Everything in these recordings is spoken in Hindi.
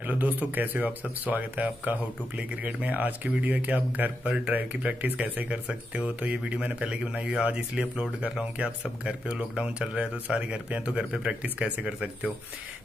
हेलो दोस्तों, कैसे हो आप सब? स्वागत है आपका हाउ टू प्ले क्रिकेट में। आज की वीडियो है कि आप घर पर ड्राइव की प्रैक्टिस कैसे कर सकते हो? तो ये वीडियो मैंने पहले की बनाई हुई है, आज इसलिए अपलोड कर रहा हूँ कि आप सब घर पे हो लॉकडाउन चल रहा है तो सारे घर पे हैं तो घर पे प्रैक्टिस कैसे कर सकते हो?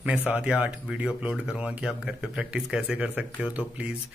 मैं सात या आठ वीडियो अपलोड करूँगा कि आप घर पे प्रैक्टिस कैसे कर सकते हो तो प्लीज़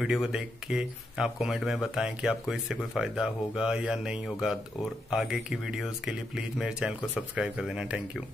वीडियो को देख के आप कमेंट में बताएँ कि आपको इससे कोई फ़ायदा होगा या नहीं होगा। और आगे की वीडियोज़ के लिए प्लीज़ मेरे चैनल को सब्सक्राइब कर देना। थैंक यू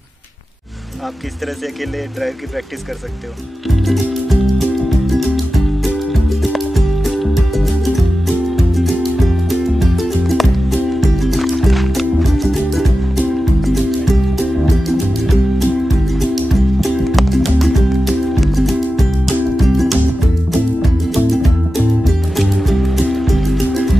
आप किस तरह से अकेले ड्राइव की प्रैक्टिस कर सकते हो?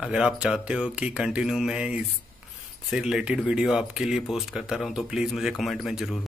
अगर आप चाहते हो कि कंटिन्यू में इस से रिलेटेड वीडियो आपके लिए पोस्ट करता रहूँ तो प्लीज़ मुझे कमेंट में ज़रूर